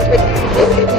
Thank you.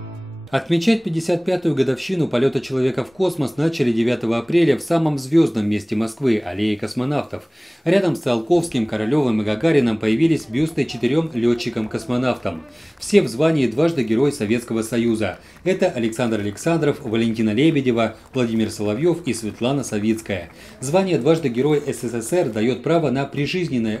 Отмечать 55-ю годовщину полета человека в космос начали 9 апреля в самом звездном месте Москвы – аллее космонавтов. Рядом с Циолковским, Королевым и Гагарином появились бюсты четырем летчикам-космонавтам. Все в звании дважды Герой Советского Союза. Это Александр Александров, Валентина Лебедева, Владимир Соловьев и Светлана Савицкая. Звание дважды Герой СССР дает право на прижизненное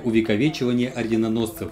увековечивание орденоносцев.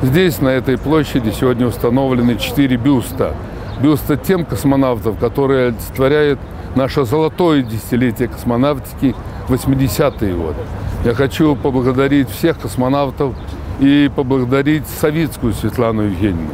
Здесь, на этой площади, сегодня установлены четыре бюста – бюста тем космонавтов, которые олицетворяют наше золотое десятилетие космонавтики 80-е годы. Я хочу поблагодарить всех космонавтов и поблагодарить Советскую Светлану Евгеньевну.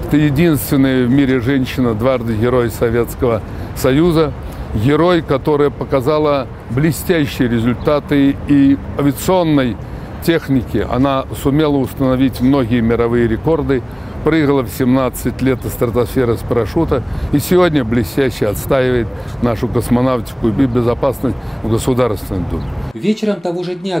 Это единственная в мире женщина, дважды герой Советского Союза, герой, которая показала блестящие результаты и авиационной техники. Она сумела установить многие мировые рекорды, прыгала в 17 лет из стратосферы с парашюта и сегодня блестяще отстаивает нашу космонавтику и безопасность в Государственном Думе. Вечером того же дня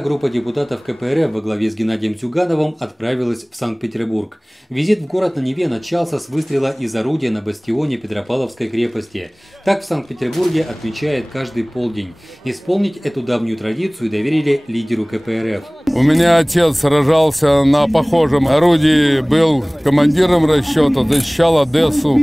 группа депутатов КПРФ во главе с Геннадием Тюгановым отправилась в Санкт-Петербург. Визит в город на Неве начался с выстрела из орудия на бастионе Петропавловской крепости. Так в Санкт-Петербурге отмечает каждый полдень. Исполнить эту давнюю традицию доверили лидеру КПРФ. У меня отец сражался на похожем орудии, был командиром расчета, защищал Одессу,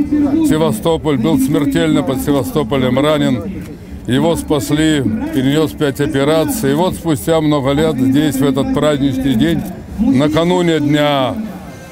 Севастополь, был смертельно под Севастополем ранен. Его спасли, перенес пять операций. И вот спустя много лет здесь, в этот праздничный день, накануне дня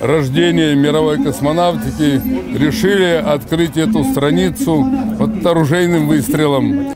рождения мировой космонавтики, решили открыть эту страницу вот оружейным выстрелом.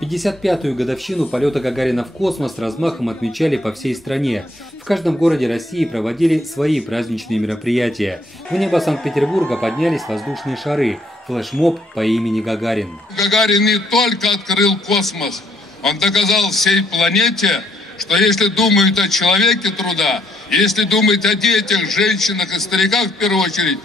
55-ю годовщину полета Гагарина в космос размахом отмечали по всей стране. В каждом городе России проводили свои праздничные мероприятия. В небо Санкт-Петербурга поднялись воздушные шары – флешмоб по имени Гагарин. Гагарин не только открыл космос, он доказал всей планете, что если думают о человеке труда, если думают о детях, женщинах и стариках в первую очередь,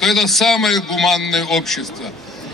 то это самое гуманное общество.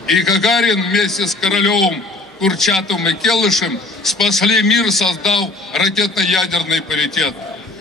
И Гагарин вместе с Королевым, Курчатовым и Келышем спасли мир, создав ракетно-ядерный паритет.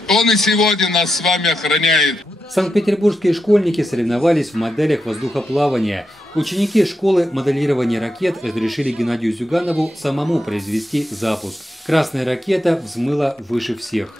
Он и сегодня нас с вами охраняет. Санкт-петербургские школьники соревновались в моделях воздухоплавания. Ученики школы моделирования ракет разрешили Геннадию Зюганову самому произвести запуск. Красная ракета взмыла выше всех.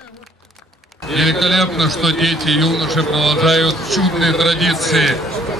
Великолепно, что дети и юноши продолжают чудные традиции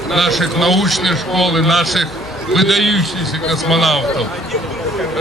наших научных школ и наших выдающихся космонавтов.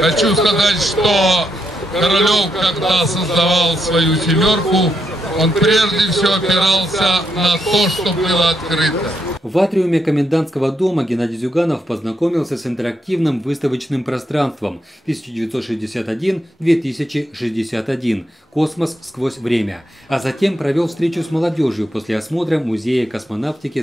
Хочу сказать, что Королев, когда создавал свою семерку, он прежде всего опирался на то, что было открыто. В атриуме комендантского дома Геннадий Зюганов познакомился с интерактивным выставочным пространством 1961-2061 «Космос сквозь время», а затем провел встречу с молодежью после осмотра Музея космонавтики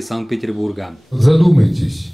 Санкт-Петербурга. Задумайтесь,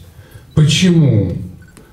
почему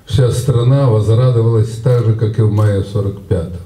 вся страна возрадовалась так же, как и в мае 45-го?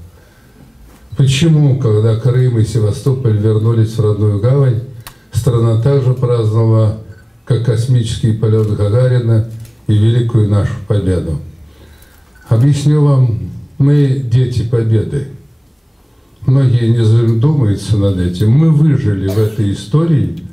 Почему, когда Крым и Севастополь вернулись в родную гавань, страна также праздновала, как космический полет Гагарина и великую нашу победу? Объясню вам, мы дети победы. Многие не задумываются над этим. Мы выжили в этой истории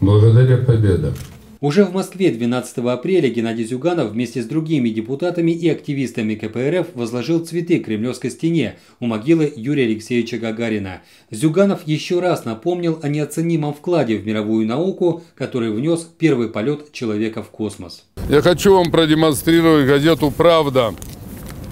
благодаря победам. Уже в Москве 12 апреля Геннадий Зюганов вместе с другими депутатами и активистами КПРФ возложил цветы к Кремлевской стене у могилы Юрия Алексеевича Гагарина. Зюганов еще раз напомнил о неоценимом вкладе в мировую науку, который внес первый полет человека в космос. Я хочу вам продемонстрировать газету «Правда».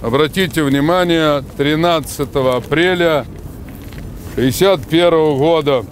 Обратите внимание, 13 апреля 1951 года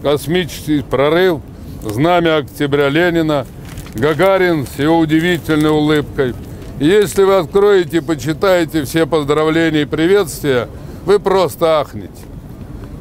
космический прорыв – знамя октября Ленина, Гагарин с его удивительной улыбкой. И если вы откроете и почитаете все поздравления и приветствия, вы просто ахнете.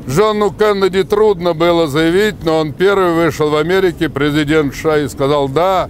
Джону Кеннеди трудно было заявить, но он первый вышел в Америке, президент США, и сказал, да,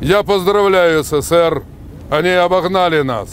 я поздравляю СССР, они обогнали нас.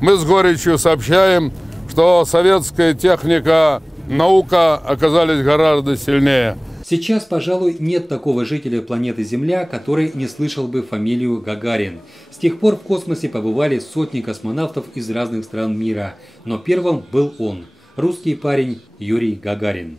Мы с горечью сообщаем, что советская техника, наука оказались гораздо сильнее. Сейчас, пожалуй, нет такого жителя планеты Земля, который не слышал бы фамилию Гагарин. С тех пор в космосе побывали сотни космонавтов из разных стран мира, но первым был он – русский парень Юрий Гагарин.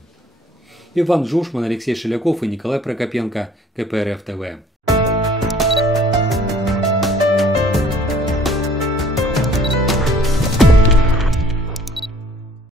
Иван Жушман, Алексей Шеляков и Николай Прокопенко, КПРФ ТВ.